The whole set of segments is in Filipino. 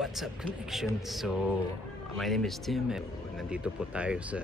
What's up connection? So, my name is Tim and nandito po tayo sa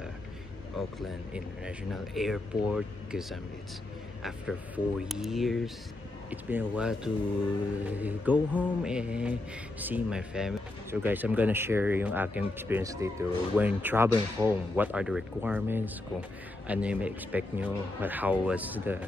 Oakland International Airport because um, it's after four years. It's been a while to go home and see my family. So guys, I'm gonna share yung aking experience dito when traveling home. What are the requirements? Kung ano yung may expect nyo? What, how was the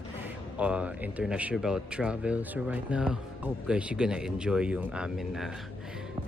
uh, international travel? So right now, hope guys you're gonna enjoy yung amin na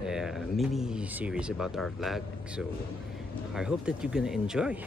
uh, mini series about our vlog. So I hope that you're gonna enjoy.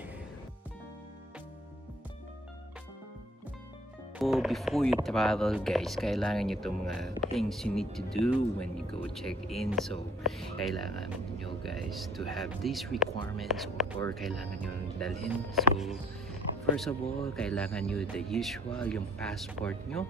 So before you travel guys, kailangan nyo itong mga things you need to do when you go check in. So kailangan nyo guys to have these requirements or, or kailangan nyo dalhin. So first of all, kailangan nyo the usual, yung passport nyo.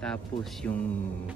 Tapos yung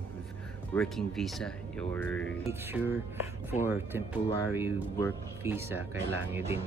working visa or sure for temporary work visa kailangan nyo din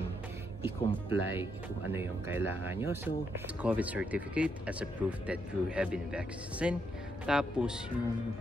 i-comply kung ano yung kailangan nyo. So COVID certificate as a proof that you have been vaccinated tapos yung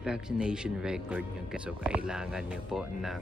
vaccination record nyo. So kailangan nyo po ng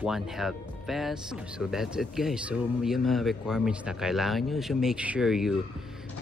One Health Pass so that's it guys so yung mga requirements na kailangan nyo so make sure you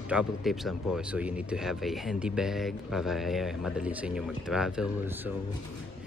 travel tips lang po. So, you need to have a handy bag para uh, madali sa inyo mag-travel. So,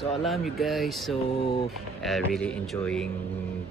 so alam you guys, so uh, really enjoying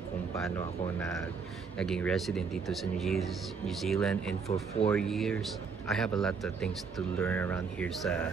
kung paano ako na naging resident dito sa New Zealand and for 4 years. I have a lot of things to learn around here sa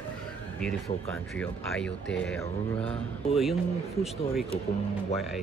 beautiful country of Aote, Aurora. So, yung full story ko kung why I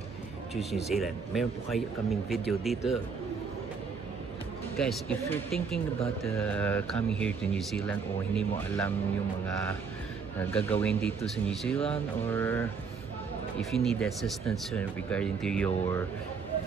choose New Zealand. Meron po kayo kaming video dito guys if you're thinking about uh, coming here to New Zealand o hindi mo alam yung mga uh, gagawin dito sa New Zealand or if you need assistance regarding to your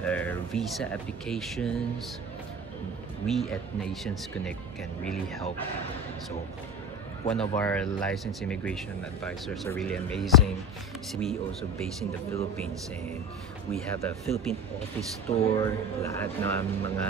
uh, visa applications we at Nations Connect can really help so one of our licensed immigration advisors are really amazing we also based in the Philippines and we have a Philippine office store lahat ng mga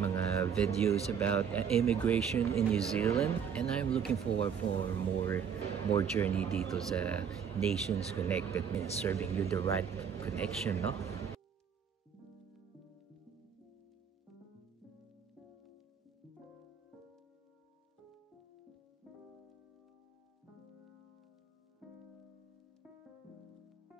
mga videos about uh, immigration in New Zealand. And I'm looking forward for more more journey dito sa Nations Connected means serving you the right connection no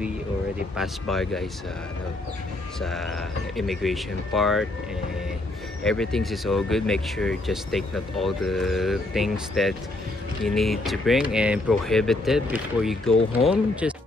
we already passed by guys ano, sa immigration part and everything is all good. Make sure just take note all the things that you need to bring and prohibited before you go home. Just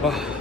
oh,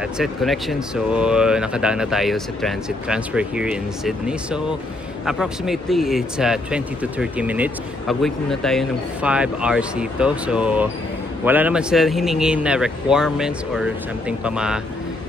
that's it connection so nakadaan na tayo sa transit transfer here in Sydney. So approximately it's uh, 20 to 30 minutes. Mag-wait muna tayo ng 5 hours dito. So wala naman sila hiningin na requirements or something pa ma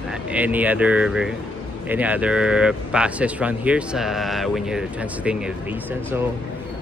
uh, any other any other passes around here sa when you're transiting a visa. So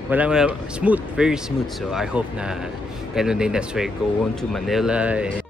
wala wala smooth very smooth. So I hope na ganun din that's why go on to Manila and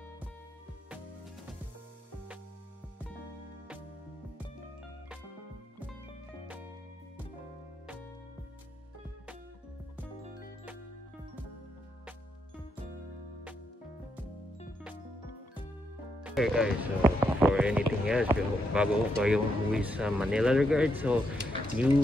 Okay guys, so for anything else, bago kayo umuwi sa Manila regard, so new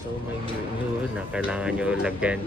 so may new, new na kailangan nyo lagyan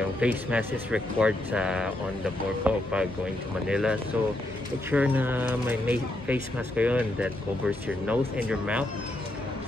yung face mask is required sa on the board ko pag going to Manila. So make sure na may, may face mask kayo that covers your nose and your mouth.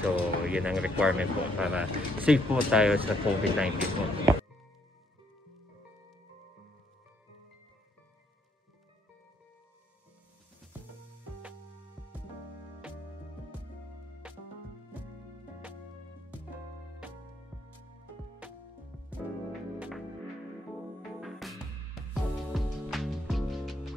So yun ang requirement po para safe po tayo sa COVID-19 po.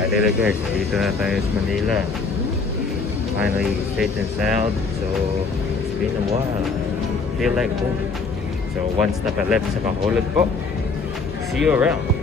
Manila guys, dito na tayo sa Manila. Finally safe and sound. So, been a while. Feel like home. So one step left sa Bacolod po. See you around.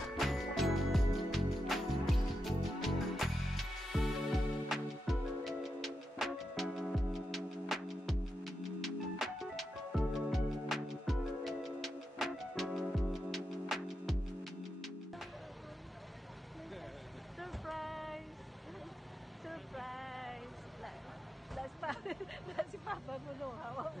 si Papa mo no, hawak.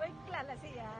Wait, klala siya.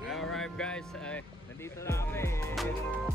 Alright guys, uh, nandito na kami.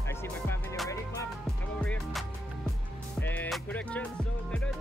I see my family already. Mom, come over here. Eh, correction. So, ganun.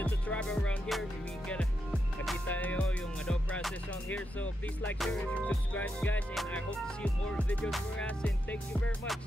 Just to travel around here. We get a nakita process on here so please like share and subscribe guys and i hope to see more videos for us and thank you very much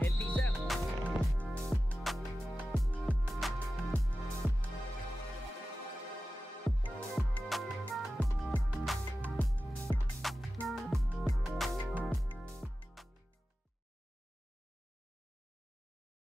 and peace out.